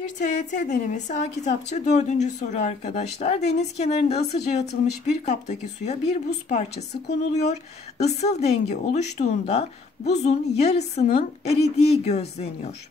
Bir TYT denemesi A kitapçı dördüncü soru arkadaşlar. Deniz kenarında ısıca yatılmış bir kaptaki suya bir buz parçası konuluyor. Isıl denge oluştuğunda buzun yarısının eridiği gözleniyor.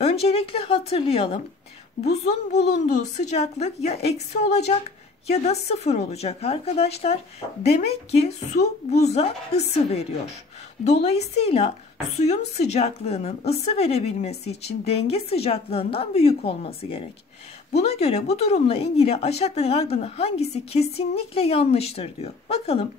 Öncelikle hatırlayalım. Buzun bulunduğu sıcaklık ya eksi olacak ya da sıfır olacak arkadaşlar. Demek ki su buza ısı veriyor. Dolayısıyla suyun sıcaklığının ısı verebilmesi için denge sıcaklığından büyük olması gerek. Buna göre bu durumla ilgili aşağıdakilerden hangisi kesinlikle yanlıştır diyor. Bakalım.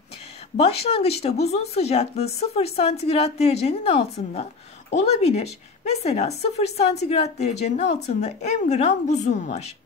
Başlangıçta buzun sıcaklığı 0 santigrat derecenin altında olabilir. Mesela 0 santigrat derecenin altında m gram buzun var.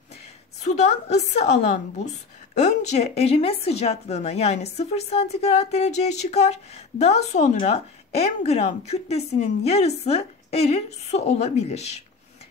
Sudan ısı alan buz önce erime sıcaklığına yani 0 santigrat dereceye çıkar. Daha sonra m gram kütlesinin yarısı erir su olabilir.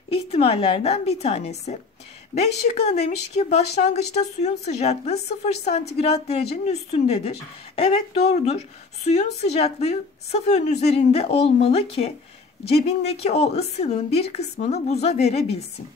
İhtimallerden bir tanesi. 5 şıkkını demiş ki başlangıçta suyun sıcaklığı 0 santigrat derecenin üstündedir. Evet doğrudur. Suyun sıcaklığı sıfırın üzerinde olmalı ki cebindeki o ısının bir kısmını buza verebilsin.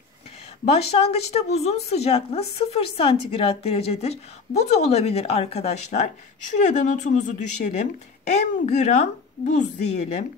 Başlangıçta buzun sıcaklığı 0 santigrat derecedir. Bu da olabilir arkadaşlar. Şuraya da notumuzu düşelim. M gram buz diyelim.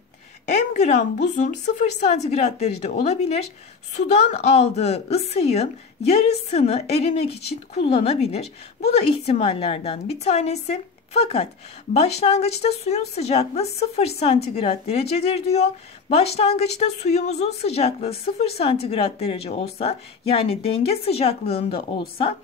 M gram buzun 0 santigrat derecede olabilir. Sudan aldığı ısıyı yarısını erimek için kullanabilir. Bu da ihtimallerden bir tanesi. Fakat başlangıçta suyun sıcaklığı 0 santigrat derecedir diyor. Başlangıçta suyumuzun sıcaklığı 0 santigrat derece olsa yani denge sıcaklığında olsa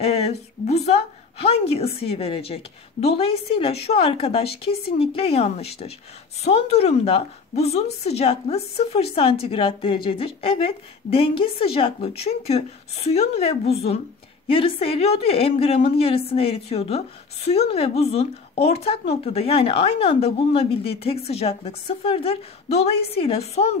e, buza hangi ısıyı verecek? Dolayısıyla şu arkadaş kesinlikle yanlıştır. Son durumda buzun sıcaklığı 0 santigrat derecedir. Evet denge sıcaklığı çünkü suyun ve buzun yarısı eriyordu ya m gramın yarısını eritiyordu. Suyun ve buzun ortak noktada yani aynı anda bulunabildiği tek sıcaklık sıfırdır. Dolayısıyla son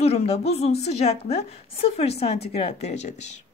durumda buzun sıcaklığı 0 santigrat derecedir.